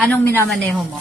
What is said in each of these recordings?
Anong minamaneho mo?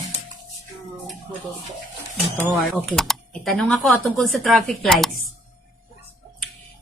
Motor. Okay. Itanong ako tungkol sa traffic lights.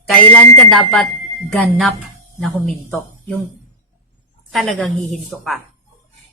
Kailan ka dapat ganap na huminto? Yung talagang hihinto ka.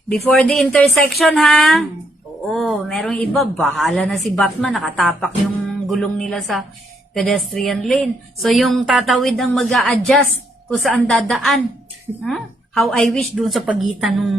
Before the intersection, ha? Oo, merong iba, bahala na si Batman, nakatapak yung gulong nila sa pedestrian lane. So, yung tatawid ang mag adjust kung saan dadaan. Ha? How I wish dun sa pagitan nung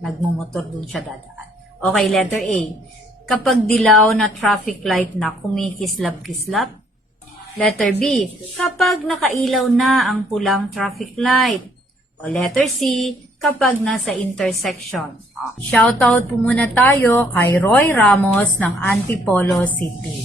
nagmumotor dun siya dadaan. Okay, letter A. Kapag dilaw na traffic light na kumikislap-kislap. Letter B. Kapag nakailaw na ang pulang traffic light. O letter C. Kapag nasa intersection. Shoutout po muna tayo kay Roy Ramos ng Antipolo City.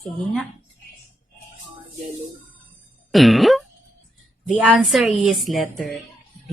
Sige nga. Yellow. The answer is letter B.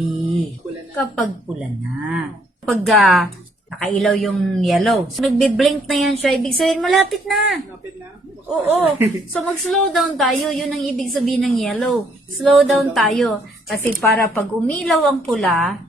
Kapag pula na. Kapag ah, nakailaw yung yellow. So, nagbe-blink na yan siya. Ibig sabihin, malapit na. Lapit na. Oo. So, mag-slow down tayo. Yun ang ibig sabihin ng yellow. Slow down tayo. Kasi para pag umilaw ang pula,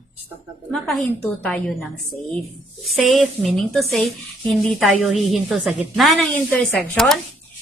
makahinto tayo ng safe. Safe, meaning to say, hindi tayo hihinto sa gitna ng intersection,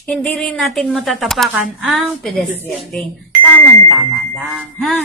hindi rin natin matatapakan ang pedestrian lane. Tamang-tama lang, ha?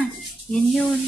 Yun yun.